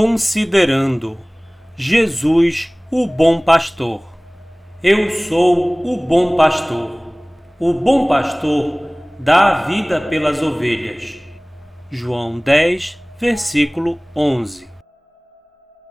Considerando Jesus, o bom pastor. Eu sou o bom pastor. O bom pastor dá a vida pelas ovelhas. João 10, versículo 11.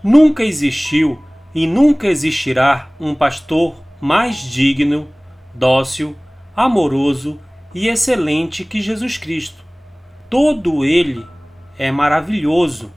Nunca existiu e nunca existirá um pastor mais digno, dócil, amoroso e excelente que Jesus Cristo. Todo ele é maravilhoso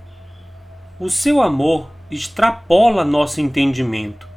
o seu amor extrapola nosso entendimento.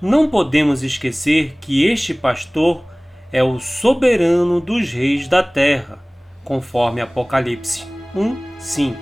Não podemos esquecer que este pastor é o soberano dos reis da terra, conforme Apocalipse 1, 5.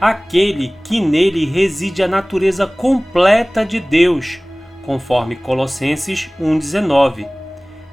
Aquele que nele reside a natureza completa de Deus, conforme Colossenses 1,19,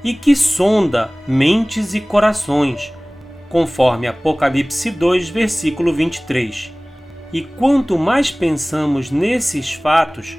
e que sonda mentes e corações, conforme Apocalipse 2, versículo 23. E quanto mais pensamos nesses fatos,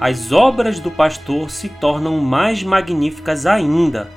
as obras do pastor se tornam mais magníficas ainda,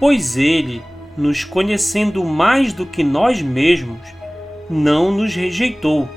pois ele, nos conhecendo mais do que nós mesmos, não nos rejeitou.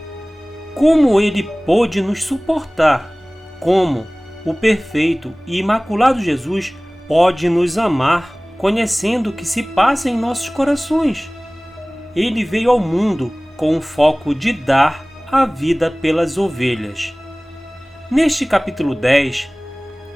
Como ele pôde nos suportar? Como o perfeito e imaculado Jesus pode nos amar, conhecendo o que se passa em nossos corações? Ele veio ao mundo com o foco de dar a vida pelas ovelhas. Neste capítulo 10,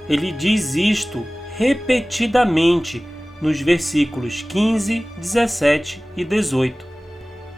ele diz isto repetidamente nos versículos 15, 17 e 18.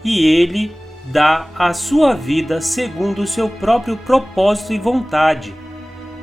E ele dá a sua vida segundo o seu próprio propósito e vontade.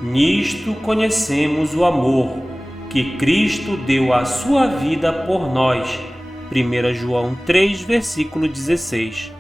Nisto conhecemos o amor, que Cristo deu a sua vida por nós. 1 João 3, versículo 16.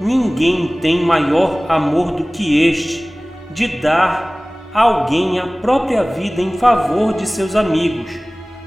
Ninguém tem maior amor do que este, de dar a alguém a própria vida em favor de seus amigos,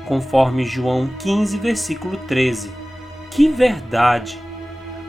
conforme João 15, versículo 13. Que verdade!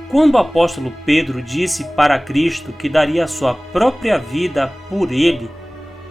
Quando o apóstolo Pedro disse para Cristo que daria a sua própria vida por ele,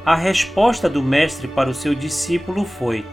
a resposta do Mestre para o seu discípulo foi: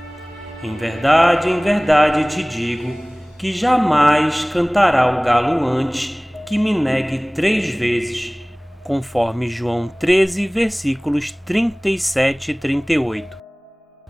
Em verdade, em verdade te digo que jamais cantará o galo antes que me negue três vezes, conforme João 13, versículos 37 e 38.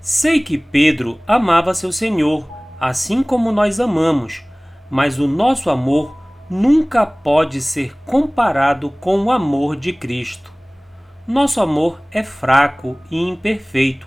Sei que Pedro amava seu Senhor, assim como nós amamos, mas o nosso amor nunca pode ser comparado com o amor de Cristo. Nosso amor é fraco e imperfeito,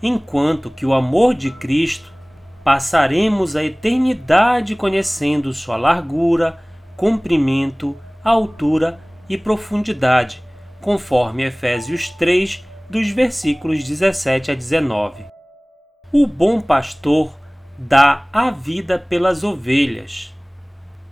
enquanto que o amor de Cristo passaremos a eternidade conhecendo sua largura, comprimento, altura e profundidade, conforme Efésios 3, dos versículos 17 a 19. O bom pastor dá a vida pelas ovelhas,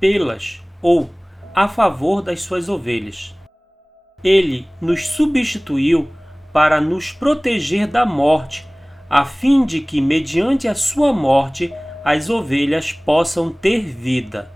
pelas ou a favor das suas ovelhas. Ele nos substituiu para nos proteger da morte, a fim de que, mediante a sua morte, as ovelhas possam ter vida.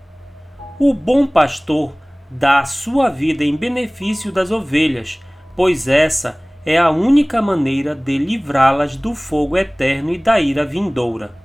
O bom pastor dá a sua vida em benefício das ovelhas, pois essa é a única maneira de livrá-las do fogo eterno e da ira vindoura.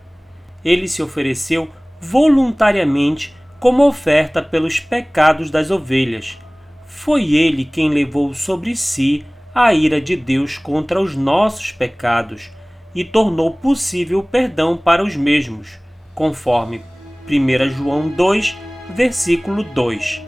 Ele se ofereceu voluntariamente como oferta pelos pecados das ovelhas. Foi ele quem levou sobre si a ira de Deus contra os nossos pecados e tornou possível o perdão para os mesmos, conforme 1 João 2, versículo 2.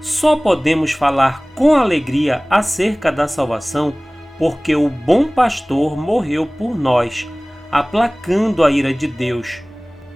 Só podemos falar com alegria acerca da salvação porque o bom pastor morreu por nós, aplacando a ira de Deus,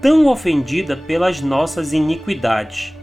tão ofendida pelas nossas iniquidades.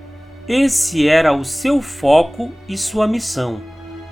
Esse era o seu foco e sua missão.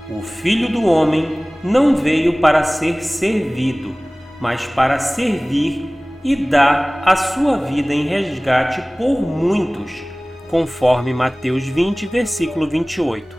O Filho do Homem não veio para ser servido, mas para servir e dar a sua vida em resgate por muitos conforme Mateus 20, versículo 28.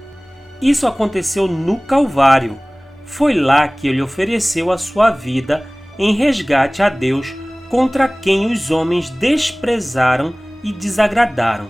Isso aconteceu no Calvário. Foi lá que ele ofereceu a sua vida em resgate a Deus contra quem os homens desprezaram e desagradaram.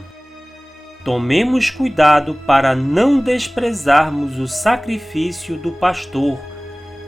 Tomemos cuidado para não desprezarmos o sacrifício do pastor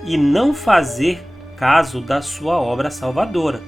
e não fazer caso da sua obra salvadora,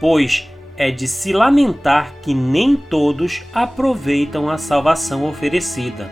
pois é de se lamentar que nem todos aproveitam a salvação oferecida.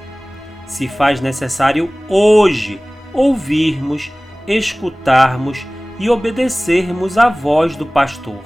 se faz necessário hoje ouvirmos, escutarmos e obedecermos à voz do pastor,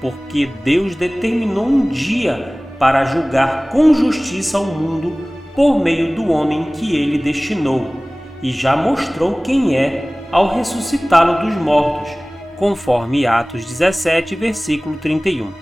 porque Deus determinou um dia para julgar com justiça o mundo por meio do homem que ele destinou, e já mostrou quem é ao ressuscitá-lo dos mortos, conforme Atos 17, versículo 31.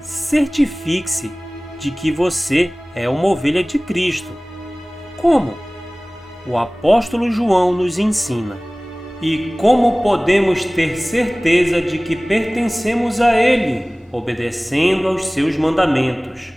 Certifique-se de que você é uma ovelha de Cristo. Como? O apóstolo João nos ensina. E como podemos ter certeza de que pertencemos a Ele, obedecendo aos seus mandamentos?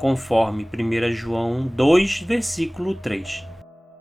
Conforme 1 João 2, versículo 3.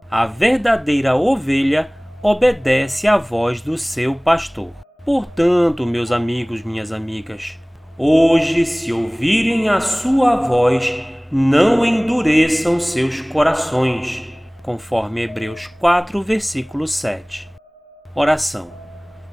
A verdadeira ovelha obedece à voz do seu pastor. Portanto, meus amigos, minhas amigas, hoje, se ouvirem a sua voz, não endureçam seus corações, conforme Hebreus 4, versículo 7. Oração.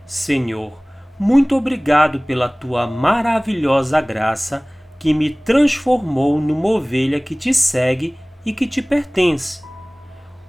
Senhor, muito obrigado pela tua maravilhosa graça que me transformou numa ovelha que te segue e que te pertence.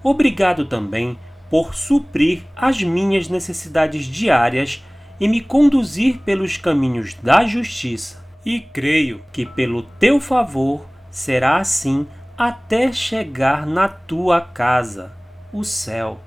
Obrigado também por suprir as minhas necessidades diárias e me conduzir pelos caminhos da justiça. E creio que pelo teu favor será assim até chegar na tua casa, o céu.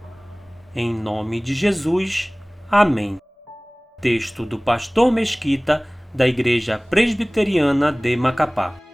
Em nome de Jesus. Amém. Texto do Pastor Mesquita, da Igreja Presbiteriana de Macapá.